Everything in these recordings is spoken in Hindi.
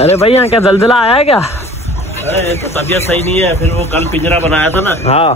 अरे भाई यहाँ क्या दलदला आया है क्या? अरे तो तबीयत सही नहीं है फिर वो कल पिंजरा बनाया था ना। हाँ।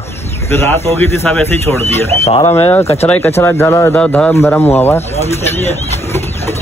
फिर रात हो गई थी सब ऐसे ही छोड़ दिया। सारा मेरा कचरा ही कचरा इधर धर्म भरम हुआ हुआ है।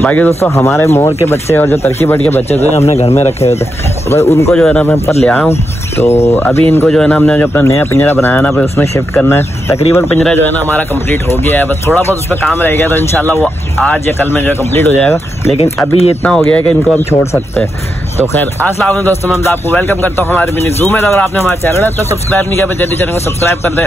बाकी दोस्तों, हमारे मोर के बच्चे और जो तरकी बट के बच्चे थे, हमने घर में रखे हुए थे। तो भाई, उनको जो है ना, मैं ऊपर ले हूँ। तो अभी इनको जो है ना, हमने जो अपना नया पिंजरा बनाया ना, भाई, उसमें शिफ्ट करना है। तकरीबन पिंजरा जो है ना, हमारा कंप्लीट हो गया है। बस थोड़ा बहुत उस पर काम रह गया तो इंशाल्लाह वो आज या कल में जो है कंप्लीट हो जाएगा। लेकिन अभी ये इतना हो गया है कि इनको हम छोड़ सकते हैं। तो खैर असला दोस्तों, मैं आपको वेलकम करता हूँ हमारे मिनी जूम में। अगर आपने हमारा चैनल है तो सब्सक्राइब नहीं किया जल्दी चैनल को सब्सक्राइब कर दें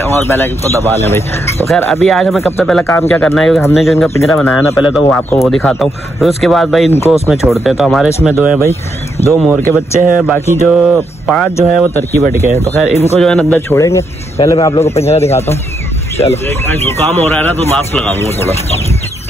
और बेल आइकन को दबा लें, भाई। तो खैर, अभी आज हमें कब तक पहले काम क्या करना है? क्योंकि हमने जो इनका पिंजरा बनाया ना, पहले तो वो आपको वो दिखाता हूँ। फिर उसके बाद भाई इनको उसमें छोड़ते हैं। तो हमारे इसमें दो हैं भाई। दो मोर के बच्चे हैं। बाकी जो पाँच जो है वो तरकी बट गए हैं। तो खैर इनको जो है अंदर छोड़ेंगे। पहले मैं आप लोगों को पिंजरा दिखाता हूँ। चलो। आज जुकाम हो रहा है ना तो मास्क लगाऊँगा थोड़ा।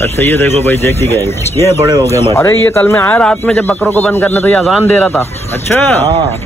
अच्छा ये देखो भाई जैकी गैंग। ये बड़े हो गए अरे ये कल में आया रात में जब बकरों को बंद करने तो ये अजान दे रहा था। अच्छा। हाँ।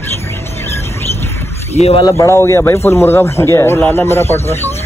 ये वाला बड़ा हो गया भाई फुल मुर्गा बन गया वो लाना मेरा पट रहा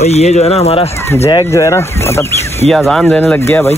भाई ये जो है ना हमारा जैक जो है ना मतलब ये अजान देने लग गया भाई।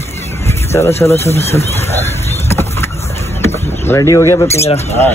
चलो चलो चलो चलो। रेडी हो गया भाई पिंजरा हाँ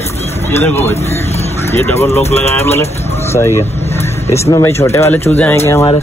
ये देखो भाई ये डबल लॉक लगाया मैंने। सही है। इसमें भाई छोटे वाले चूजे आएँगे हमारे।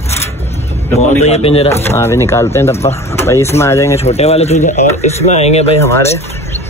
तो ये पिंजरा। हाँ भी निकालते हैं डब्बा। भाई इसमें आ जाएँगे छोटे वाले चूजे और इसमें आएँगे भाई हमारे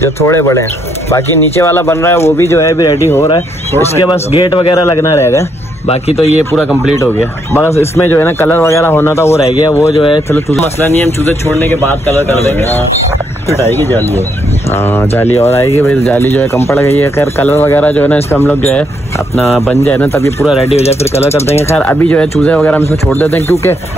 जो थोड़े बड़े हैं। बाकी नीचे वाला बन रहा है वो भी जो है अभी रेडी हो रहा है। इसके बस गेट वगैरह लगना रह गया। बाकी तो ये पूरा कंप्लीट हो गया। बस इसमें जो है ना कलर वगैरह होना था वो रह गया। वो जो है चलो मसला नहीं है हम चूजे छोड़ने के बाद कलर कर देंगे। आएगी जाली हाँ जाली और आएगी भाई। जाली जो है कम पड़ गई है। खैर कलर वगैरह जो है ना इस पे हम लोग जो है अपना बन जाए ना तब ये पूरा रेडी हो जाए फिर कलर कर देंगे। खैर अभी जो है चूजे वगैरह हम इसमें छोड़ देते हैं क्योंकि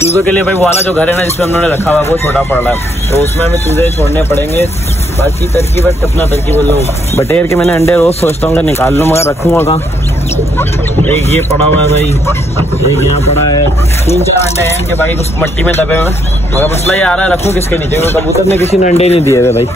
चूजों के लिए भाई वो वाला जो घर है ना जिसमें हमने रखा हुआ वो छोटा पड़ रहा है। तो उसमें हमें चूजे छोड़ने पड़ेंगे। बाकी तरकीब बट अपना तरकीब बोल रहा हूँ। बटेर के मैंने अंडे रोज सोचता हूँ निकाल लूँ मगर रखूँगा कहाँ? एक ये पड़ा हुआ है भाई। एक यहाँ पड़ा है। तीन चार अंडे हैं इनके भाई, उस मट्टी में दबे हुए। मगर मसला ये आ रहा है, रखूँ किसके नीचे क्योंकि कबूतर ने किसी ने अंडे नहीं दिए थे भाई।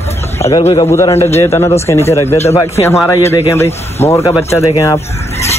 अगर कोई कबूतर अंडे देता ना तो उसके नीचे रख देते। बाकी हमारा ये देखें भाई, मोर का बच्चा देखें आप।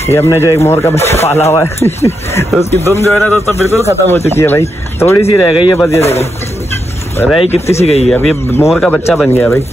ये हमने जो एक मोर का बच्चा पाला हुआ है तो उसकी दुम जो है ना दोस्तों बिल्कुल खत्म हो चुकी है भाई। थोड़ी सी रह गई है, बस ये देखें। रही कितनी सी गई है, अब ये मोर का बच्चा बन गया भाई।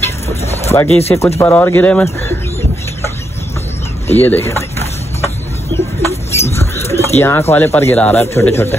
बाकी इसके कुछ पर और गिरे में ये देखें भाई। ये आँख वाले पर गिरा रहा है छोटे छोटे।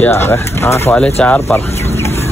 ये आ रहा है, आँख वाले चार पर,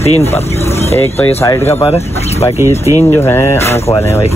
तीन पर। एक तो ये साइड का पर है, बाकी तीन जो हैं, आँख वाले हैं भाई।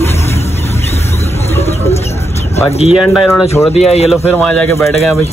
बाकी ये अंडा इन्होंने छोड़ दिया ये लोग फिर वहाँ जाके बैठ गए भाई।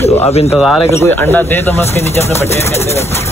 तो अब इंतज़ार है कि कोई अंडा दे तो मैं उसके नीचे अपने बटेर कहते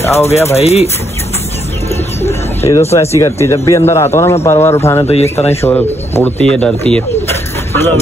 क्या हो गया भाई? ये दोस्तों ऐसी करती है। जब भी अंदर आता हूँ ना मैं परवार उठाने तो ये इस तरह ही शोर उड़ती है डरती है।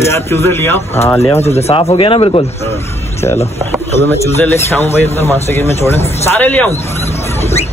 यार चूजे लिया हाँ चूजे। साफ़ हो गया ना बिल्कुल? चलो। अभी मैं चूजे ले आऊँ भाई अंदर मास्टर गिर में छोड़े। सारे ले आऊँ?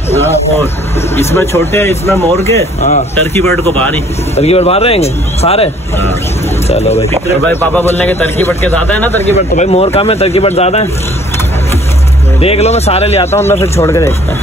हाँ, और इसमें छोटे हैं इसमें मोर के। हाँ। टर्की बर्ड को बाहर ही। तरकी बट बाहर रहेंगे? सारे? हाँ। चलो भाई। तो भाई पापा बोलने के तरकी बट के ज़्यादा है ना तरकी बट तो भाई मोर कम है तरकी बट ज़्यादा है। देख लो मैं सारे ले आता हूँ अंदर फिर छोड़ के देखता हूँ।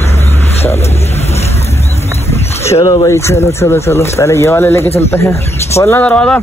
चलो। चलो भाई चलो चलो चलो। पहले ये वाले लेके चलते हैं। खोलना दरवाज़ा।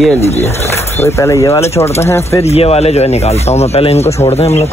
ये लीजिए। तो पहले ये वाले छोड़ते हैं फिर ये वाले जो है निकालता हूँ मैं। पहले इनको छोड़ दें हम लोग।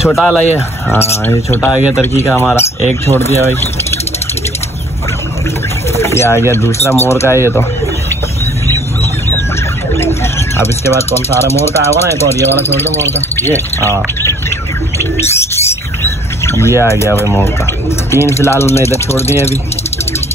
छोटा वाला ये। हाँ ये छोटा आ गया तरकी का हमारा। एक छोड़ दिया भाई। ये आ गया दूसरा मोर का है ये तो। अब इसके बाद कौन सा? आ रहा है? मोर का आएगा ना एक और ये वाला छोड़ दो मोर का। ये। हाँ। ये आ गया भाई मोर का। तीन फ़िलहाल हमने इधर छोड़ दिए अभी।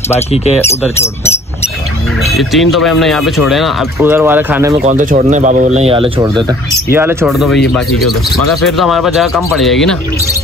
बाकी के उधर छोड़ते हैं। ये तीन तो भाई हमने यहाँ पे छोड़े ना। अब उधर वाले खाने में कौन से छोड़ने हैं? बाबा बोल रहे हैं ये वाले छोड़ देते हैं। ये वाले छोड़ दो भाई ये बाकी के उधर। मगर फिर तो हमारे पास जगह कम पड़ जाएगी ना।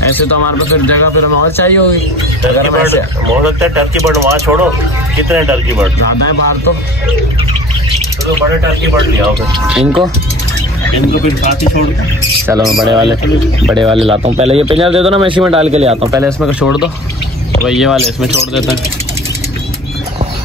ऐसे तो हमारे पास फिर जगह फिर हमें और चाहिए होगी। अगर टर्की बर्ड हो सकता है टर्की बर्ड वहाँ छोड़ो। कितने टर्की बर्ड? ज़्यादा है बाहर तो। तो बड़े टर्की बर्ड ले आओ इनको? इनको फिर साथ ही छोड़ दो। चलो मैं बड़े वाले बड़े वाले लाता हूँ। पहले ये पिंजर दे दो ना मैं इसी में डाल के ले आता हूँ। पहले इसमें का छोड़ दो भाई ये वाले इसमें छोड़ देते हैं।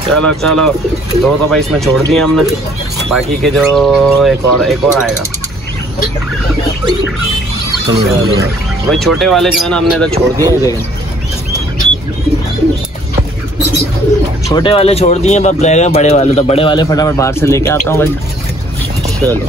चलो चलो। दो तो भाई इसमें छोड़ दिए हमने। बाकी के जो एक और एक और आएगा। भाई छोटे वाले जो है ना हमने इधर छोड़ दिए देखें। छोटे वाले छोड़ दिए, बस रह गए बड़े वाले। तो बड़े वाले फटाफट बाहर से लेके आता हूँ भाई। चलो।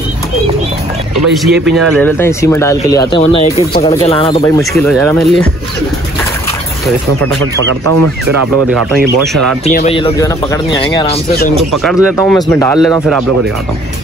तो भाई ये पिंजरा ले लेते हैं, इसी में डाल के ले आते हैं, वरना एक एक पकड़ के लाना तो भाई मुश्किल हो जाएगा मेरे लिए। तो इसमें फटाफट पकड़ता हूँ मैं, फिर आप लोगों को दिखाता हूँ। ये बहुत शरारती हैं भाई, ये लोग जो है ना, पकड़ नहीं आएँगे आराम से तो इनको पकड़ लेता हूँ मैं, इसमें डाल लेता हूँ, फिर आप लोगों को दिखाता हूँ।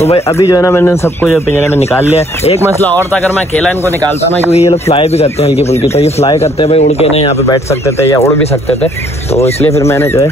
तो भाई अभी जो है ना मैंने सबको जो पिंजरे में निकाल लिया एक मसला और था अगर मैं अकेला इनको निकालता ना क्योंकि ये लोग फ्लाई भी करते हैं हल्की फुल्की तो ये फ्लाई करते हैं भाई उड़ के नहीं यहाँ पे बैठ सकते थे या उड़ भी सकते थे। तो इसलिए फिर मैंने जो है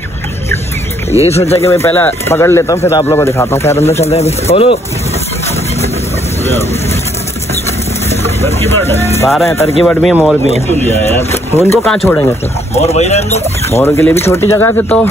यही सोचा कि भाई पहले पकड़ लेता हूँ फिर आप लोगों को दिखाता हूँ। खैर अंदर चल रहे हैं अभी। बोलो। टर्की बर्ड है सारे हैं तरकी बट भी है मोर भी हैं। उनको कहाँ छोड़ेंगे फिर? मोर वही मोरों के लिए भी छोटी जगह है फिर तो।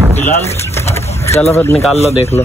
चलो फिर निकाल लो देख लो।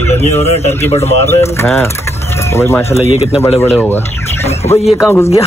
ये हो रहा है टर्की बर्ड मार रहे हैं। हाँ। तो भाई माशाल्लाह ये कितने बड़े बड़े होगा। तो भाई ये कहाँ घुस गया?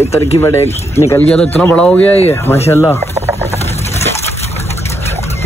एक तरकी बट एक निकल गया तो इतना बड़ा हो गया ये माशाल्लाह।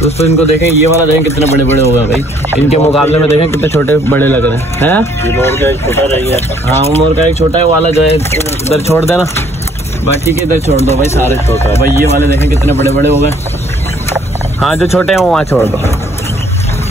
दोस्तों इनको देखें ये वाला देखें कितने बड़े बड़े हो गए भाई। इनके मुकाबले में देखें कितने छोटे बड़े लग रहे हैं। हैं? ये मोर का एक छोटा रह गया। हाँ उमर का एक छोटा है वाला जो है इधर छोड़ देना। बाकी के इधर छोड़ दो भाई सारे छोटे भाई ये वाले देखें कितने बड़े बड़े हो गए। हाँ जो छोटे हैं वो वहाँ छोड़ दो।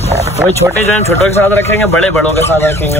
भाई छोटे जो है छोटों के साथ रखेंगे बड़े बड़ों के साथ रखेंगे।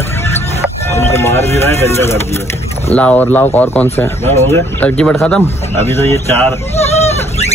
मार भी रहे है गंजा कर दिया। लाओ और लाओ और कौन से? हैं गए? टर्की बट खत्म? अभी तो ये चार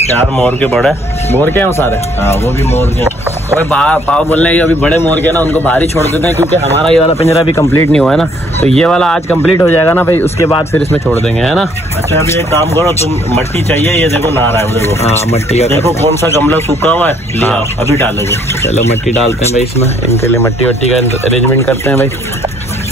चार मोर के बड़े। मोर के हैं सारे? हाँ वो भी मोर के बा- पाव बोलने के अभी बड़े मोर के ना उनको ही छोड़ देते हैं क्योंकि हमारा ये वाला पिंजरा भी कंप्लीट नहीं हुआ है ना। तो ये वाला आज कंप्लीट हो जाएगा ना भाई उसके बाद फिर इसमें छोड़ देंगे है ना? अच्छा अभी एक काम करो तुम मट्टी चाहिए ये देखो नहा रहा है देखो। हाँ मट्टी का देखो कौन सा गमला सूखा हुआ है लिया हाँ। अभी डालेंगे। चलो मट्टी डालते हैं भाई इसमें इनके लिए मट्टी वट्टी का अरेंजमेंट करते हैं भाई।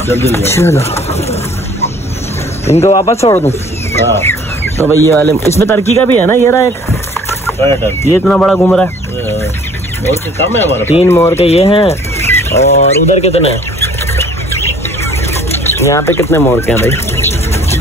जल्दी चलो। इनको वापस छोड़ दूँ? हाँ। तो भाई ये वाले इसमें तरकी का भी है ना ये रहा एक? ये इतना बड़ा घूम रहा है। से कम है हमारा तीन मोर के ये हैं और उधर कितने हैं? यहाँ पे कितने मोर के हैं भाई?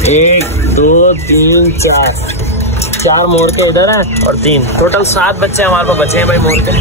एक दो तीन चार। चार मोर के इधर हैं और तीन। टोटल सात बच्चे हमारे पास बचे हैं भाई मोर के।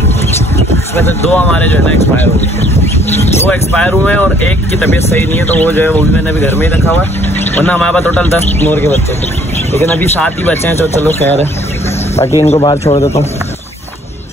इसमें से दो हमारे जो है ना एक्सपायर हो। गए दो एक्सपायर हुए हैं और एक की तबीयत सही नहीं है तो वो जो है वो भी मैंने अभी घर में ही रखा हुआ है। वरना हमारे पास टोटल दस मोर के बच्चे थे। लेकिन अभी सात ही बच्चे हैं तो चलो खैर है। बाकी इनको बाहर छोड़ देता हूँ।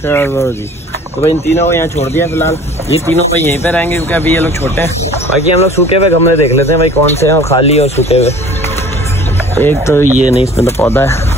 चलो जी। तो भाई इन तीनों को यहाँ छोड़ दिया फ़िलहाल। ये तीनों भाई यहीं पे रहेंगे क्योंकि अभी ये लोग छोटे हैं। बाकी हम लोग सूखे हुए गमले देख लेते हैं भाई कौन से हैं और खाली और सूखे हुए। एक तो ये नहीं इसमें तो पौधा है।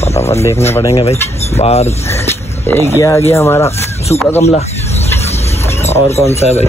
फटाफट देखने पड़ेंगे भाई। बाहर एक ये आ गया हमारा सूखा गमला। और कौन सा है भाई?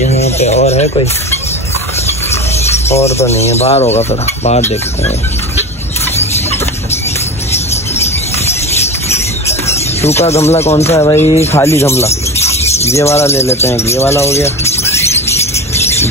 यहाँ पे और है कोई? और तो नहीं है बाहर होगा फिर बाहर देखते हैं। सूखा गमला कौन सा है भाई? खाली गमला। ये वाला ले लेते हैं। ये वाला हो गया।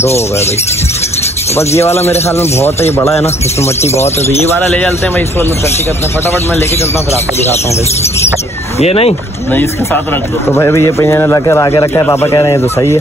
दो हो गए भाई। तो बस ये वाला मेरे ख्याल में बहुत है ये बड़ा है ना। इसमें मिट्टी बहुत है। तो ये वाला ले चलते हैं भाई। इसको कट्टी करते हैं। फटाफट मैं लेके चलता हूँ फिर आपको दिखाता हूँ भाई। ये नहीं? नहीं इसके साथ रख दो। तो भाई अभी ये पिंजरे रख कर आगे रखा है। पापा कह रहे हैं तो सही है।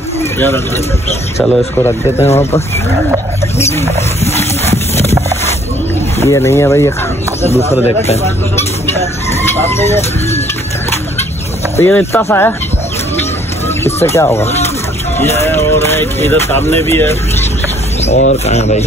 चलो इसको रख देते हैं वापस। ये नहीं है भाई ये दूसरा देखते हैं। तो ये इतना सा है। इससे क्या होगा? ये है और है इधर सामने भी है। और कहाँ है भाई?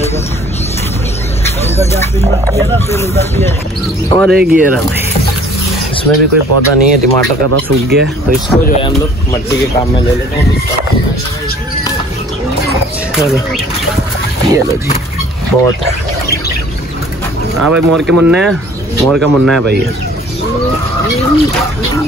और एक ये रहा भाई। इसमें भी कोई पौधा नहीं है टमाटर का था सूख गया। है, तो इसको जो है हम लोग मट्टी के काम में ले लेते हैं। चलो ये लो जी। बहुत है। हाँ भाई मोर के मुन्ने हैं। मोर का मुन्ना है भाई ये।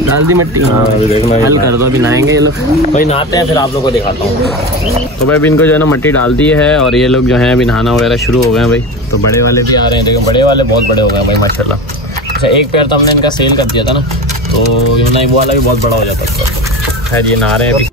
डाल दी मिट्टी। हाँ, अभी देखना। हल कर दो अभी नहाएँगे ये लोग। भाई नहाते हैं फिर आप लोग को दिखाता हूँ। तो भाई अभी इनको जो है ना मिट्टी डाल दी है और ये लोग जो है अभी नहाना वगैरह शुरू हो गए हैं भाई। तो बड़े वाले भी आ रहे हैं देखो बड़े वाले बहुत बड़े हो गए हैं भाई माशाला अच्छा एक पैर तो हमने इनका सेल कर दिया था ना तो ये ना वो वाला भी बहुत बड़ा हो जाता है। खैर ये नहा रहे हैं अभी।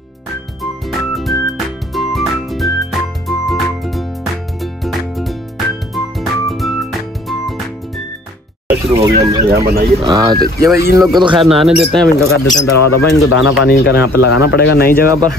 शुरू हो गया यहाँ बनाइए। हाँ तो ये भाई इन लोग को तो खैर नहाने देते हैं अब इनको कर देते हैं दरवाज़ा भाई इनको दाना पानी इनका यहाँ पे लगाना पड़ेगा नई जगह पर।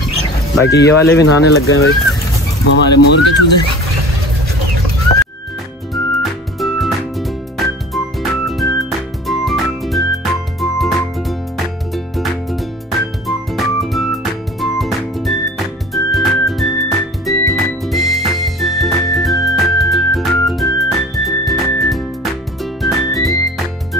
बाकी ये वाले भी नहाने लग गए भाई। हमारे मोर के चूजे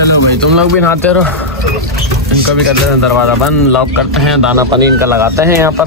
लोग भी नहाते रहो। इनको भी कर देते हैं, दरवाज़ा बंद लॉक करते हैं, दाना पानी इनका लगाते हैं यहाँ पर।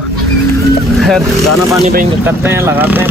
खैर, दाना पानी पे इनका करते हैं, लगाते हैं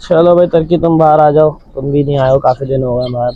चलो भाई तरकी तुम बाहर आ जाओ। तुम भी नहीं आए हो, काफ़ी दिन हो गए बाहर।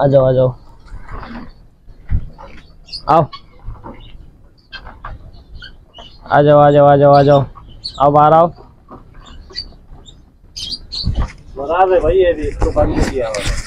आ जाओ आ जाओ। आओ। आ जाओ आ जाओ आ जाओ आ जाओ। आओ, बाहर आओ। है भाई, ये भी, इसको बंद किया हुआ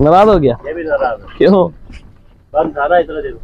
नाराज़ हो गया? ये भी नाराज़ क्यों? बंद था ना इतना देर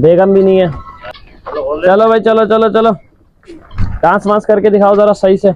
बेगम भी नहीं है। चलो चलो भाई चलो चलो चलो। डांस वांस करके दिखाओ जरा सही से।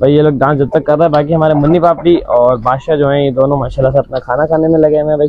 भाई ये लोग डांस जब तक कर रहे हैं बाकी हमारे मुन्नी पापड़ी और बादशाह जो हैं ये दोनों माशाल्लाह से अपना खाना खाने में लगे हुए हैं भाई।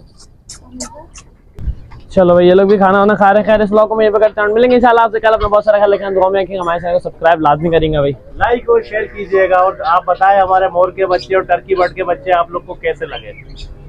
चलो भाई, ये लोग भी खाना वाना खा रहे हैं। खैर, इस ब्लॉग में ये बगैर मिलेंगे इंशाल्लाह आपसे। कल अपना बहुत सारा ख्याल रखें। दुआ में हमारे चैनल को सब्सक्राइब लाजमी करेंगे भाई। लाइक और शेयर कीजिएगा और आप बताएँ हमारे मोर के बच्चे और टर्की बर्ड के बच्चे आप लोग को कैसे लगे।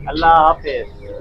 अल्लाह हाफिज।